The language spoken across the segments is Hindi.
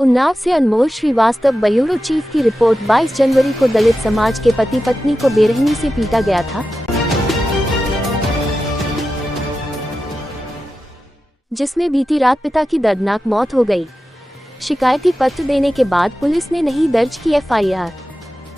उन्नाव से अनमोल श्रीवास्तव ब्यूरो चीफ की रिपोर्ट 22 जनवरी को दलित समाज के पति पत्नी को बेरहमी से पीटा गया था। जिसमें बीती रात पिता की दर्दनाक मौत हो गई। शिकायती पत्र देने के बाद पुलिस ने नहीं दर्ज की एफआईआर।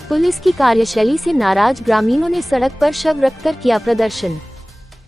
पुलिस की कार्यशैली से नाराज़ ग्रामीणों ने सड़क पर शव रखकर किया प्रदर्शन।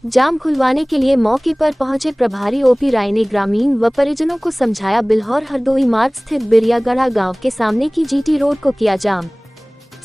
जाम खुलवाने के लिए मौके पर पहुँचे प्रभारी ओपी राय ने ग्रामीण व परिजनों को समझाया बिल्हौर हरदोई मार्ग स्थित बिरियागढ़ा गाँव के सामने की जीटी रोड को किया जाम।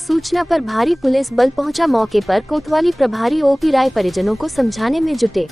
सूचना पर भारी पुलिस बल पहुँचा मौके पर कोतवाली प्रभारी ओपी राय परिजनों को समझाने में जुटे।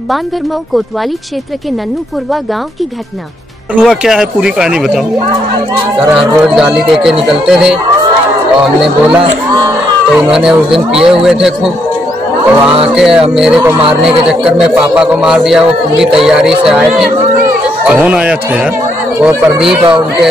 बानगरमऊ कोतवाली क्षेत्र के नन्नूपुरवा गाँव की घटना। हुआ क्या है? पूरी कहानी बताओ। सर हर रोज गाली दे के निकलते थे और हमने बोला तो उन्होंने उस दिन पिए हुए थे खूब। तो वहाँ के मेरे को मारने के चक्कर में पापा को मार दिया वो पूरी तैयारी से आए थे। कौन आया था यार? वो प्रदीप और उनके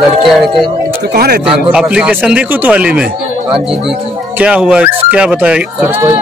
लड़के लड़के। तो कहाँ रहते हैं? एप्लीकेशन दी कोतवाली में। हाँ जी दी थी। क्या हुआ? क्या बताए सर कोई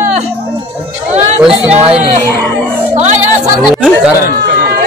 कोई सुनवाई नहीं।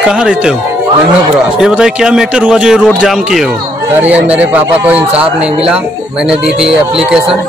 कहाँ रहते हो? ये बताइए क्या मैटर हुआ जो ये रोड जाम किए हो? सर ये मेरे पापा को इंसाफ नहीं मिला। मैंने दी थी एप्लीकेशन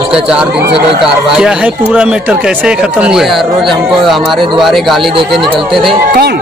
उसके चार दिन से कोई कार्रवाई क्या है पूरा मैटर कैसे खत्म हुआ? हर रोज हमको हमारे द्वारे गाली दे के निकलते थे। कौन?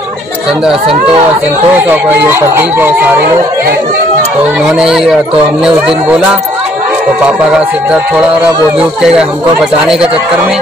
संत- संतोष संतोष और ये प्रदीप और सारे लोग तो उन्होंने तो हमने उस दिन बोला तो पापा का सिर दर्द थोड़ा हो रहा वो भी उठ के गए हमको बचाने के चक्कर में।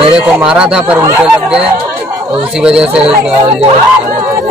मेरे को मारा था पर उनको लग गया तो उसी वजह से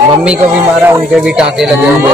मम्मी को भी मारा उनके भी टाके लगे हुए।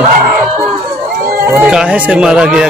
काहे से मारा गया?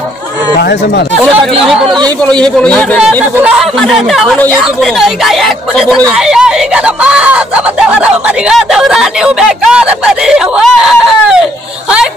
काहे से मारा? बोलो काकी यही बोलो यही बोलो यही बोलो यही बोलो यही बोलो। बोलो यही बोलो। सब बोलो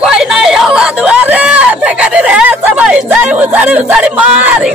कोई नहीं हवा दुआरे। फेंकनी रे सब ऐसे उछड़ी उछड़ी मारी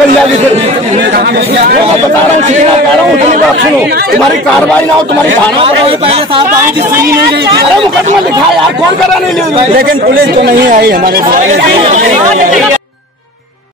गौडारी धीरे सुनो। तुम्हारी कार्रवाई ना हो तुम्हारी थाना अरे मुकदमा लिखा यार कौन करा नहीं लेकिन पुलिस तो नहीं आई हमारे